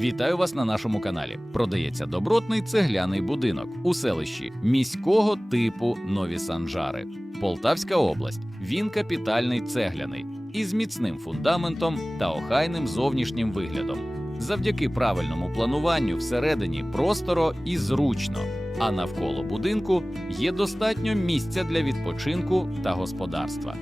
Вітаю вас на нашому каналі. Продається добротний цегляний будинок у селищі міського типу Нові Санжари, Полтавська область. Він капітальний цегляний із міцним фундаментом та охайним зовнішнім виглядом. Завдяки правильному плануванню всередині просторо і зручно, а навколо будинку є достатньо місця для відпочинку та господарства.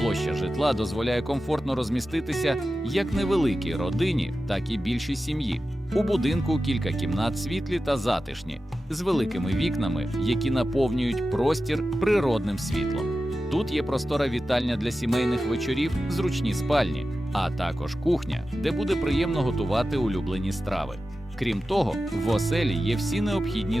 Площа житла дозволяє комфортно розміститися як невеликій родині, так і більшій сім'ї. У будинку кілька кімнат світлі та затишні, з великими вікнами, які наповнюють простір природним світлом. Тут є простора вітальня для сімейних вечорів, зручні спальні, а також кухня, де буде приємно готувати улюблені страви. Крім того, в оселі є всі необхідні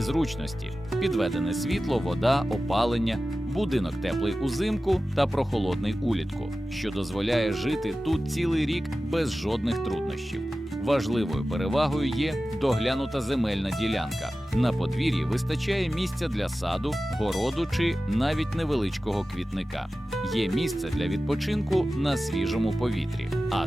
зручності: підведене світло, вода, опалення, будинок теплий узимку та прохолодний улітку, що дозволяє жити тут цілий рік без жодних труднощів. Важливою перевагою є доглянута земельна ділянка. На подвір'ї вистачає місця для саду, городу чи навіть невеличкого квітника. Є місце для відпочинку на свіжому повітрі, а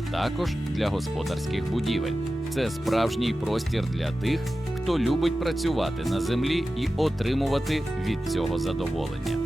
також для господарських будівель. Це справжній простір для тих, хто любить працювати на землі і отримувати від цього задоволення.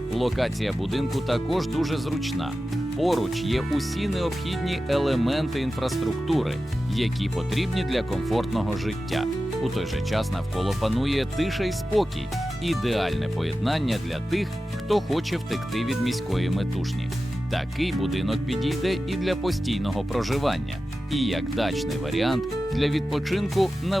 Локація будинку також дуже зручна. Поруч є усі необхідні елементи інфраструктури, які потрібні для комфортного життя. У той же час навколо панує тиша й спокій, ідеальне поєднання для тих, хто хоче втекти від міської метушні. Такий будинок підійде і для постійного проживання, і як дачний варіант для відпочинку на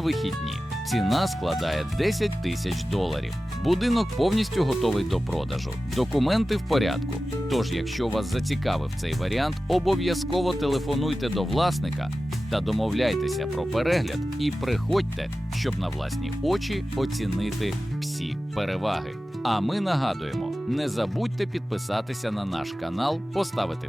вихідні. Ціна складає 10 тисяч доларів. Будинок повністю готовий до продажу. Документи в порядку. Тож, якщо вас зацікавив цей варіант, обов'язково телефонуйте до власника та домовляйтеся про перегляд і приходьте, щоб на власні очі оцінити всі переваги. А ми нагадуємо: не забудьте підписатися на наш канал, поставити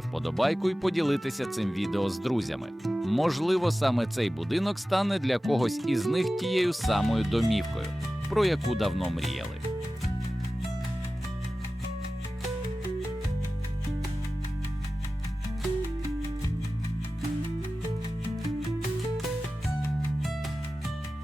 вподобайку і поділитися цим відео з друзями. Можливо, саме цей будинок стане для когось із них тією самою домівкою, про яку давно мріяли.